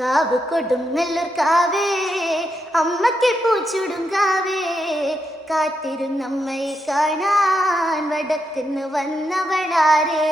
കാവ് കൊടും കൊടുങ്ങല്ലൂർ കാവേ അമ്മയ്ക്ക് പൂച്ചുടും കാവേ. കാത്തിരുന്നമ്മയെ കാണാൻ വടക്കുന്ന് വന്നവളാരേ.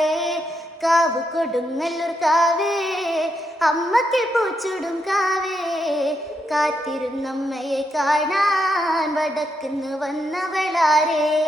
കാവ് കൊടും കൊടുങ്ങല്ലൂർ കാവേ അമ്മയ്ക്ക് പൂച്ചുടും കാവേ. കാത്തിരുന്നമ്മയെ കാണാൻ വടക്കുന്ന് വന്നവളാരേ.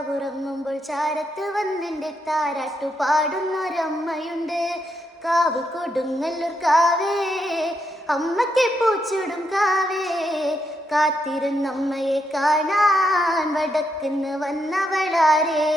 രാവുറങ്ങുമ്പോൾ ചാരത്ത് വന്നിന്റെ താരാട്ടു പാടുന്നൊരമ്മയുണ്ട്. കാവ് കൊടുങ്ങല്ലൂർ കാവേ അമ്മയ്ക്ക് പൂച്ചിടും കാവേ. കാത്തിരുന്നമ്മയെ കാണാൻ വടക്കുന്ന് വന്നവളാരേ.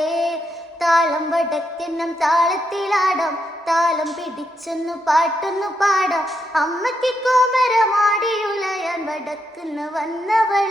താളം വടക്കെന്നും താളത്തിലാടാം താളം പിടിച്ചൊന്നു പാട്ടൊന്നു പാടാം. അമ്മയ്ക്ക് കോമരമാടിയുലയാൻ വടക്കുന്ന് വന്നവളെ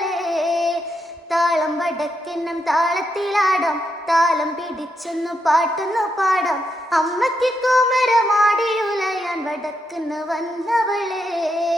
വടക്കെണ്ണം താളത്തിലാടാം. താളം പിടിച്ചൊന്നു പാട്ടൊന്നു പാടാം. അമ്മയ്ക്ക് കോമരമാടിയുലയാൻ വടക്കുന്ന വന്നവളേ.